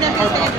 send them this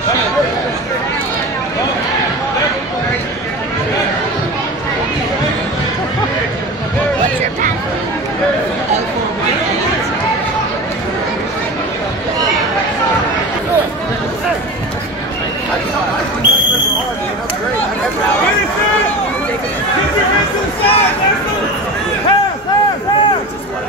What's your password? I just thought I was going to great. I never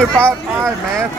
only five five, man.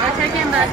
I take him back.